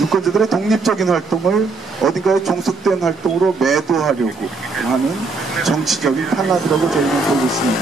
유권자들의 독립적인 활동을 어딘가에 종속된 활동으로 매도하려고 하는 정치적인 탄압이라고 저희는 보고 있습니다.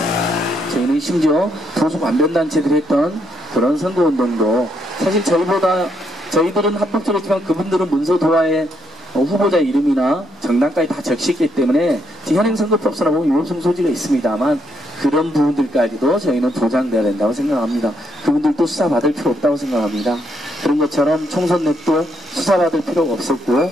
저희는 심지어 보수 반변단체들이 했던 그런 선거운동도 사실 저희보다 저희들은 합법적이지만 그분들은 문서 도화에 어, 후보자 이름이나 정당까지 다 적시했기 때문에 현행선거법상으로 보면 위법성 소지가 있습니다만 그런 부분들까지도 저희는 보장돼야 된다고 생각합니다. 그분들도 수사받을 필요 없다고 생각합니다. 그런 것처럼 총선 랩도 수사받을 필요가 없었고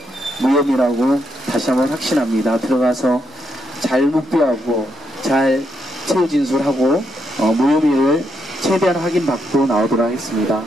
무혐의라고 다시 한번 확신합니다. 들어가서 잘 묵비하고 잘 최후 진술하고 어, 무혐의를 최대한 확인받고 나오도록 하겠습니다.